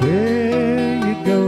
There you go,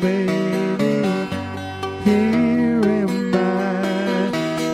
baby. Here am I.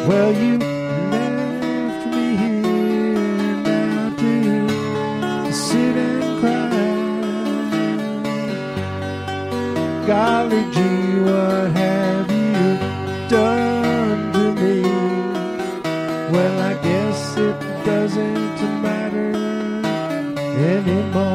Well, you left me here now to sit and cry. Golly gee, what have you done to me? Well, I guess it doesn't matter anymore.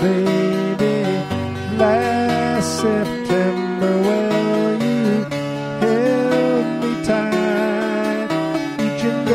Baby, last September? Well, you held me tight each and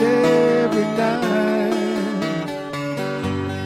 every night.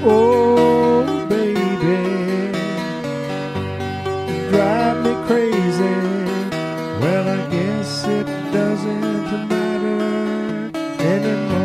Oh, baby, you drive me crazy. Well, I guess it doesn't matter anymore.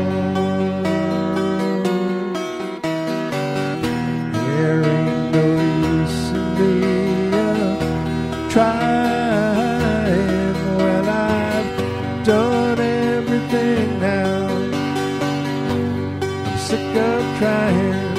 Sick of trying.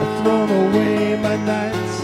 I've thrown away my nights,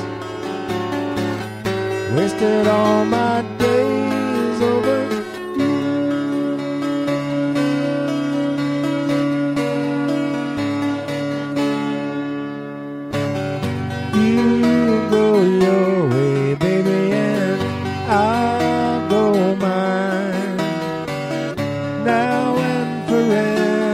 wasted all my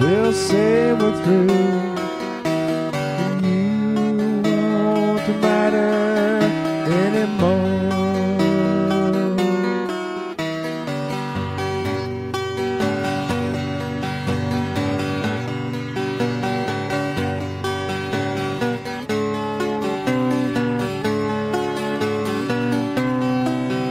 We'll say we're through. And you won't matter anymore.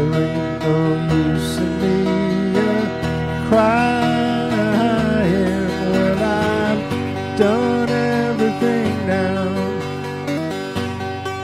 There ain't no use in me crying. Well, I've done everything now.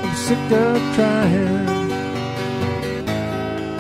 I'm sick of trying.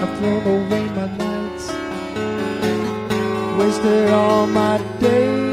I've thrown away my nights, wasted all my days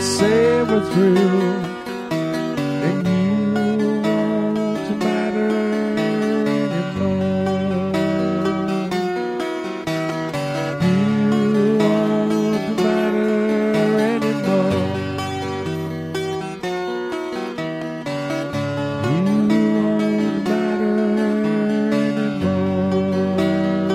say we're through.